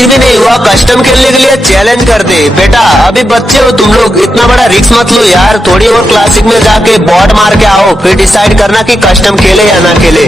फिर भी नहीं हुआ कस्टम खेलने के लिए चैलेंज कर दे। बेटा अभी बच्चे हो तुम लोग इतना बड़ा रिक्स मत लो यार। थोड़ी और क्लासिक में जाके बॉट मार के आओ फिर डिसाइड करना कि कस्टम खेले या ना खेले।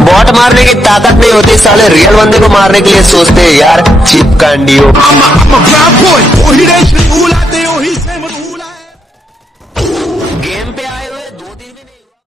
बॉट मारने की ताकत नहीं होती साले रियल बंदे को मारने के लिए सोचते है यार चिप हो गेम पे